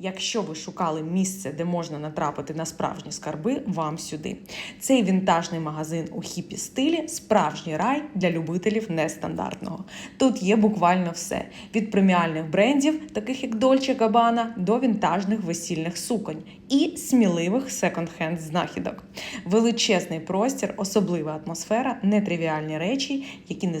Якщо ви шукали місце, де можна натрапити на справжні скарби, вам сюди. Цей вінтажний магазин у хіпі стилі справжній рай для любителів нестандартного. Тут є буквально все: від преміальних брендів, таких як Dolce Gabbana, до вінтажних весільних суконь і сміливих секонд-хенд знахідок. Величезний простір, особлива атмосфера, нетривіальні речі, які не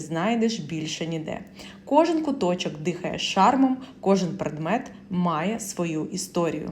знайдеш більше ніде. Кожен куточок дихає шармом, кожен предмет має свою історію.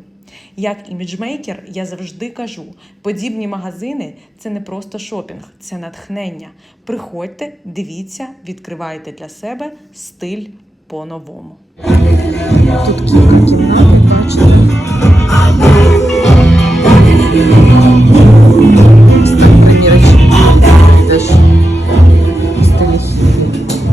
Як іміджмейкер, я завжди кажу: подібні магазини це не просто шопінг, це натхнення. Приходьте, дивіться, відкривайте для себе стиль по-новому.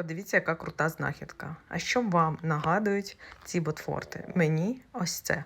Подивіться, яка крута знахідка. А що вам нагадують ці ботфорти? Мені ось це.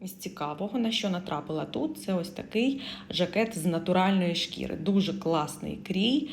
Із цікавого, на що натрапила тут, це ось такий жакет з натуральної шкіри. Дуже класний крій,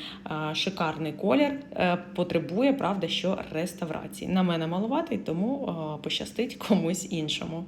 шикарний колір. Е, Потребує, правда, що реставрації. На мене малуватий, тому пощастить комусь іншому.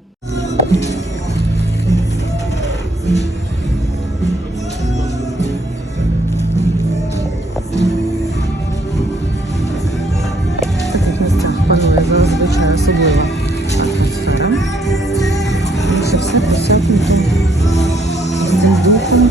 Духом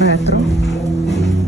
ретро.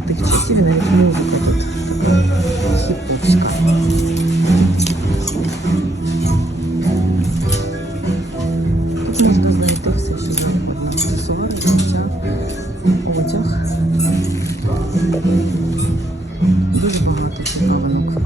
Тих часів навіть музика тут хіповська. Тут можна знайти все, що завгодно. Аксесуари, взуття, одяг. Дуже багато цікавинок.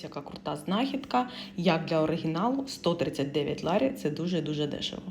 Ось яка крута знахідка. Як для оригіналу 139 ларі це дуже дуже дешево.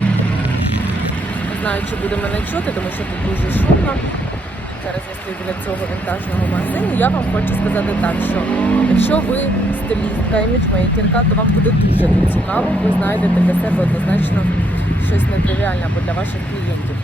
Не знаю, чи буде мене чути, тому що тут дуже шумно. Зараз я стою біля цього вінтажного магазину. Я вам хочу сказати так, що якщо ви стилістка, іміджмейкерка, то вам буде дуже цікаво. Ви знайдете для себе однозначно щось нетривіальне або для ваших клієнтів.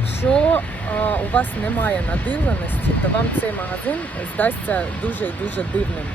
Якщо е, у вас немає надивленості, то вам цей магазин здасться дуже і дуже дивним.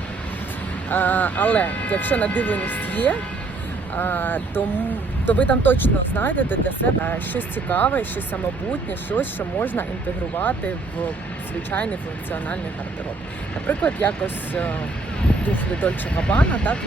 Але якщо надивленість є, то, то ви там точно знайдете для себе е, щось цікаве, щось самобутнє, щось, що можна інтегрувати в звичайний функціональний гардероб. Наприклад, якось е, туфлі Dolce Gabbana, так,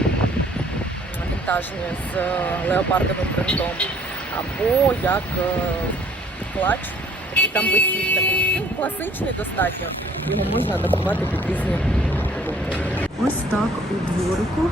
вінтажні з е, леопардовим принтом, або як клач, який там висів такий класичний достатньо, його можна адаптувати під різні луки. Ось так у дворику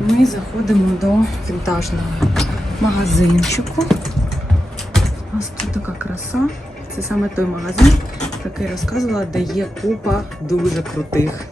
ми заходимо до вінтажного магазинчику. Ось тут така краса. Це саме той магазин, який я розказувала, де є купа дуже крутих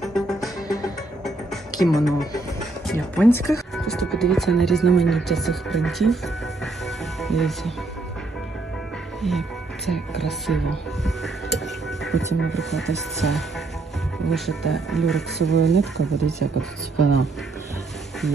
кімоно японських. Просто подивіться на різноманіття цих принтів. Дивіться. Як це красиво. Потім, наприклад, ось це вишите люрексовою ниткою, подивіться, як тут спина і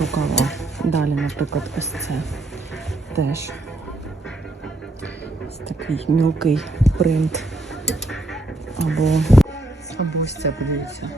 рукава. Далі, наприклад, ось це теж ось такий мілкий принт. Або, або ось це, подивіться,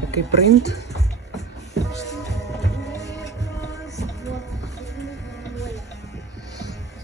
такий принт.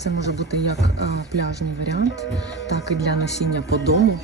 Це може бути як е, пляжний варіант, так і для носіння по дому.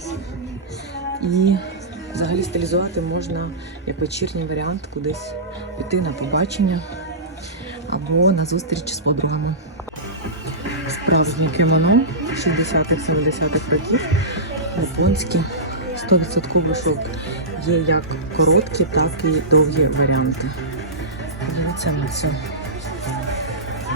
І взагалі стилізувати можна як вечірній варіант кудись піти на побачення або на зустріч з подругами. Справжнє кimono 60-х, 70-х років. Японський 100% шовк. Є як короткі, так і довгі варіанти. Подивіться на це.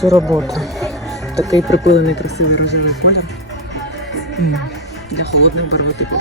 Цю роботу. Такий припилений красивий рожевий колір. Для холодних барвотипів.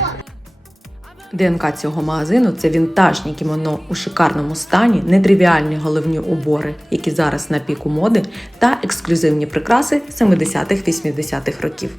ДНК цього магазину це вінтажні кімоно у шикарному стані, нетривіальні головні убори, які зараз на піку моди, та ексклюзивні прикраси 70-х-80-х років.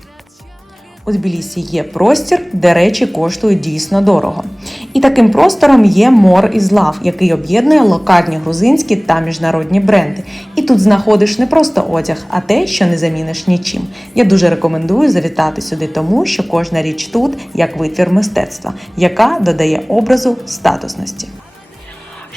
У Тбілісі є простір, де речі коштують дійсно дорого. І таким простором є More is Love, який об'єднує локальні грузинські та міжнародні бренди. І тут знаходиш не просто одяг, а те, що не заміниш нічим. Я дуже рекомендую завітати сюди, тому що кожна річ тут як витвір мистецтва, яка додає образу статусності.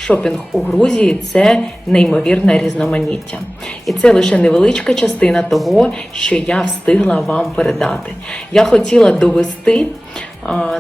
Шопінг у Грузії це неймовірне різноманіття. І це лише невеличка частина того, що я встигла вам передати. Я хотіла довести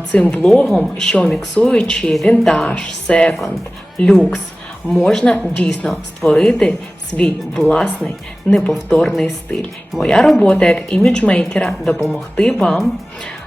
цим влогом, що міксуючи вінтаж, секонд, люкс, можна дійсно створити свій власний неповторний стиль. Моя робота як іміджмейкера допомогти вам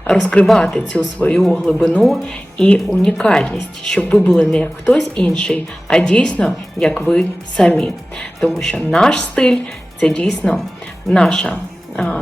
розкривати цю свою глибину і унікальність, щоб ви були не як хтось інший, а дійсно як ви самі. Тому що наш стиль це дійсно наша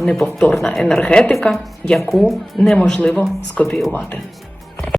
неповторна енергетика, яку неможливо скопіювати.